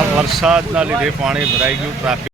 આ વરસાદના લીધે પાણી ભરાઈ ગયું, ટ્રાફિક.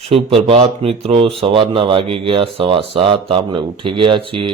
સુપ્રભાત મિત્રો, સવારના વાગી ગયા, સવા સાત, આપણે ઉઠી ગયા છીએ.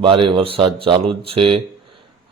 બારે વરસાદ ચાલુ જ છે.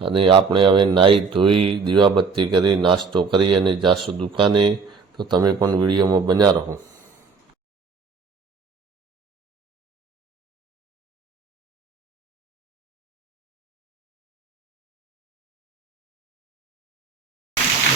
અને આપણે હવે નાહી ધોઈ, દીવાબત્તી કરી, નાસ્તો કરી અને જાશું દુકાને. તો તમે પણ વિડીયોમાં બન્યા રહો.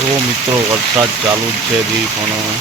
એવો મિત્રો, વરસાદ ચાલુ જ છે હજી પણ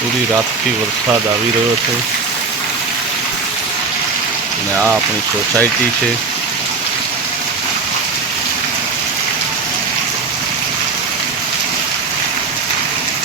પૂરી રાતથી વરસાદ આવી રહ્યો છે. અને આ આપણી સોસાયટી છે.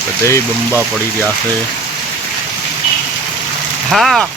બધે બંબા પડી રહ્યા છે. હા.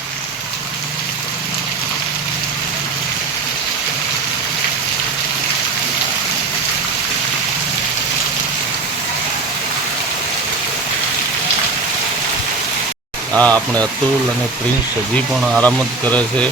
આ આપણે અતુલ અને પ્રિન્સ હજી પણ આરામ જ કરે છે.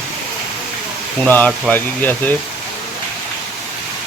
પૂણા આઠ વાગી ગયા છે.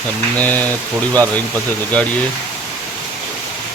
એમને થોડી વાર રહીને પછી જગાડીએ.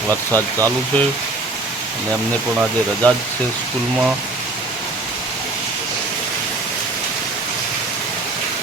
વરસાદ ચાલુ છે અને એમને પણ આજે રજા જ છે સ્કૂલમાં.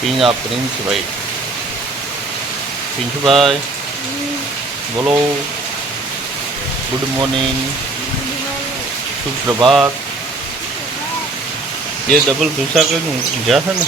પિંજા પ્રિન્સભાઈ પિંચભાઈ બોલો. Good morning. સુપ્રભાત. ये डबल भूसा कर जा है ना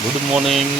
गुड मॉर्निंग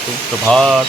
सुप्रभात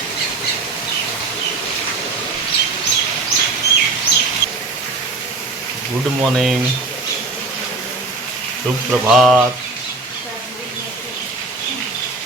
गुड मॉर्निंग सुप्रभात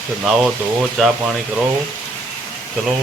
તો નાવો તો ચા પાણી કરો ચલો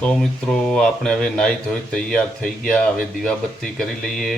તો મિત્રો આપણે હવે નાહી ધોઈ તૈયાર થઈ ગયા હવે દીવાબત્તી કરી લઈએ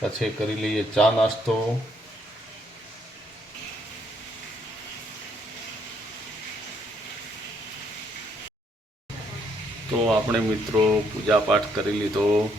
પછી કરી લઈએ ચા નાસ્તો. તો આપણે મિત્રો પૂજાપાઠ કરી લીધો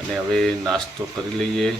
અને હવે નાસ્તો કરી લઈએ.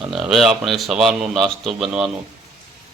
અને હવે આપણે સવારનો નાસ્તો બનવાનું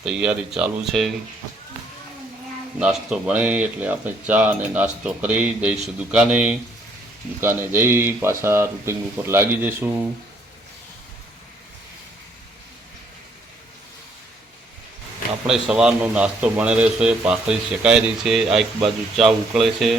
તૈયારી ચાલુ છે. નાસ્તો બને એટલે આપણે ચા અને નાસ્તો કરી દઈશું દુકાને. દુકાને જઈ, પાછા રૂટિંગ ઉપર લાગી જઈશું. આપણે સવારનો નાસ્તો બની રહ્યો છે ભાખરી શેકાઈ રહી છે, આ એક બાજુ ચા ઉકળે છે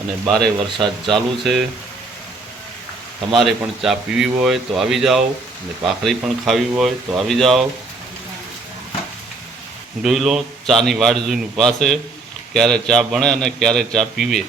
અને બારે વરસાદ ચાલુ છે. તમારે પણ ચા પીવી હોય તો આવી જાઓ અને પાખરી પણ ખાવી હોય તો આવી જાઓ. જોઈ લો, ચાની વાડ જોઈને પાસે ક્યારે ચા બને અને ક્યારે ચા પીવે.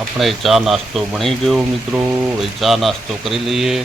આપણે ચા નાસ્તો બની ગયો મિત્રો. હવે ચા નાસ્તો કરી લઈએ.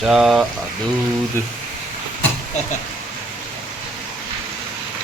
ચા, દૂધ.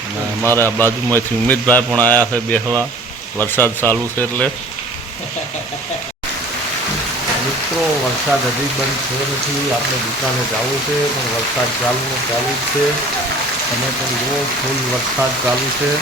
અને અમારા બાજુમાંથી ઉમેદભાઈ પણ આવ્યા છે બેસવા વરસાદ ચાલુ છે એટલે. મિત્રો, વરસાદ હજી બંધ થયો નથી. આપણે દુકાને જવું છે, પણ વરસાદ ચાલુ ચાલુ જ છે. તમે પણ જુઓ ફૂલ વરસાદ ચાલુ છે.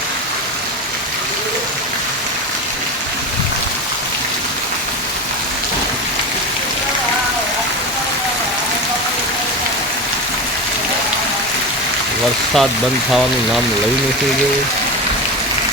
વરસાદ બંધ થવાનું નામ લઈ નથી ગયું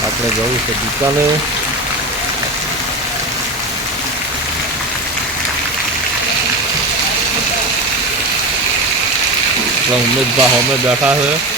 આપણે જવું છે દુકાને ઉમેદભા અમે બેઠા છે.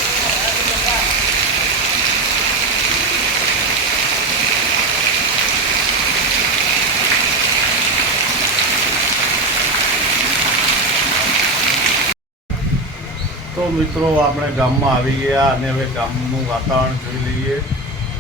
તો મિત્રો, આપણે ગામમાં આવી ગયા અને હવે ગામનું વાતાવરણ જોઈ લઈએ.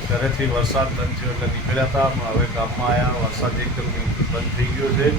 ઘરેથી વરસાદ બંધ થયો એટલે નીકળ્યા હતા, પણ હવે ગામમાં આવ્યા વરસાદ એકદમ બિલકુલ બંધ થઈ ગયો છે.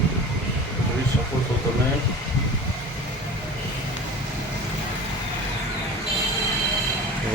જોઈ શકો છો તમે.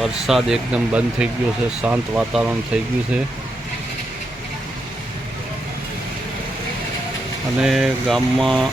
વરસાદ એકદમ બંધ થઈ ગયો છે, શાંત વાતાવરણ થઈ ગયું છે. અને ગામમાં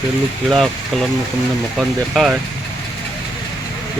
પેલું પીળા કલરનું તમને મકાન દેખાય.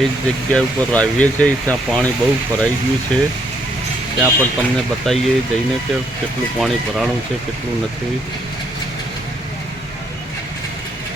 એ જ જગ્યા ઉપર આવીએ છીએ. ત્યાં પાણી બહુ ભરાઈ ગયું છે. ત્યાં પણ તમને બતાવીએ જઈને કે કેટલું પાણી ભરાણું છે કેટલું નથી.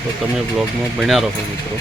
તો તમે બ્લોગમાં બન્યા રહો મિત્રો.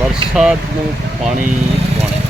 વરસાદનું પાણી પણ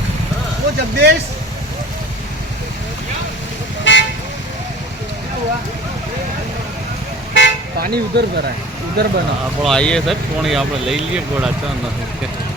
પાણી ઉધર ભરાય ઉધર બના. આપણે આવીએ સાહેબ પાણી આપણે લઈ લઈએ ઘોડા ચા નથી.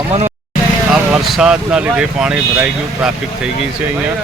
અમન આ વરસાદના લીધે પાણી ભરાઈ ગયું, ટ્રાફિક થઈ ગઈ છે અહીંયા.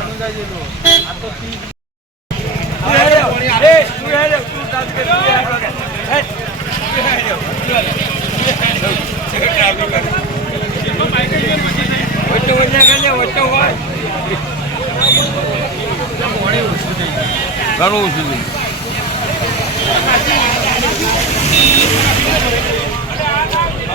ઘણું ઓછું થઈ ગયું.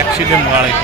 એક્સિડન્ટ વાળી.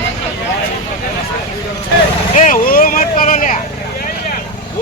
એ ઓ મત કરો લે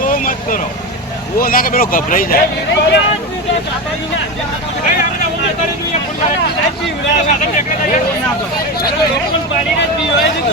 ઓ મત કરો. ઓ ના કે પેલો ગભરાઈ જાય.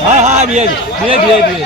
હા હા બે બે બે બે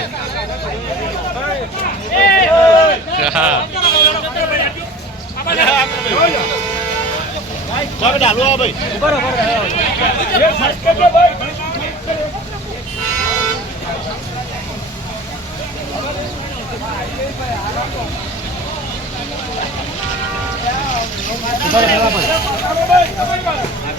ભાઈ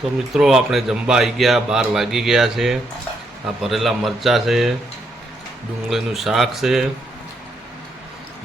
તો મિત્રો, આપણે જમવા આવી ગયા, બાર વાગી ગયા છે. આ ભરેલા મરચાં છે, ડુંગળીનું શાક છે,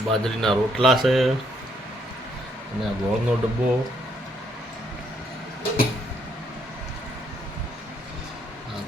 બાજરીના રોટલા છે, અને ગોળનો ડબ્બો.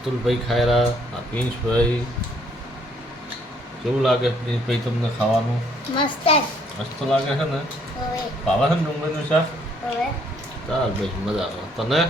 અતુલભાઈ ખાયરા આ પિંચભાઈ. કેવું લાગે પ્રિન્સભાઈ તમને ખાવાનું? મસ્ત મસ્ત લાગે છે ને? હવે. ભાવે છે ને ડુંગળીનું શાક? ચાલ ભાઈ મજા આવે. તને?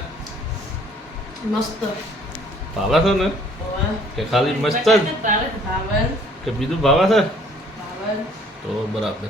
મસ્ત. ભાવે છે ને? કે ખાલી મસ્ત જ? કે બીજું ભાવે છે? તો બરાબર.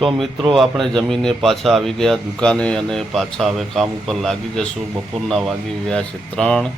તો મિત્રો, આપણે જમીને પાછા આવી ગયા દુકાને અને પાછા હવે કામ ઉપર લાગી જશું. બપોરના વાગી ગયા છે ત્રણ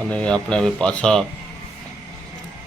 અને આપણે હવે પાછા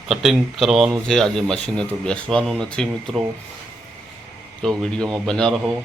કટિંગ કરવાનું છે. આજે મશીને તો બેસવાનું નથી મિત્રો. તો વિડીયોમાં બન્યા રહો.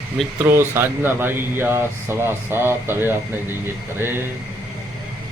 મિત્રો, સાંજના વાગી ગયા સવા સાત. હવે આપણે જઈએ ઘરે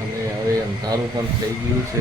અને હવે અંધારું પણ થઈ ગયું છે.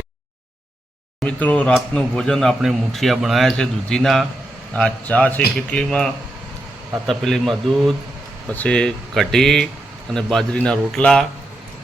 મિત્રો, રાતનું ભોજન આપણે મુઠિયા બનાવ્યા છે દૂધીના. આ ચા છે કેટલીમાં, આ તપેલીમાં દૂધ, પછી કઢી અને બાજરીના રોટલા.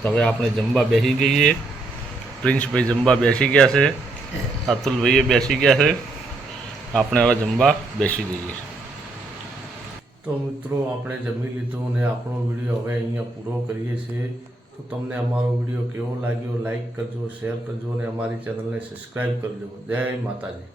તો હવે આપણે જમવા બેસી ગઈએ. પ્રિન્સભાઈ જમવા બેસી ગયા છે. અતુલભાઈએ બેસી ગયા છે. આપણે હવે જમવા બેસી જઈએ. તો મિત્રો, આપણે જમી લીધું અને આપણો વીડિયો હવે અહીંયા પૂરો કરીએ છીએ. તો તમને અમારો વીડિયો કેવો લાગ્યો, લાઈક કરજો, શેર કરજો અને અમારી ચેનલને સબસ્ક્રાઈબ કરજો. જય માતાજી.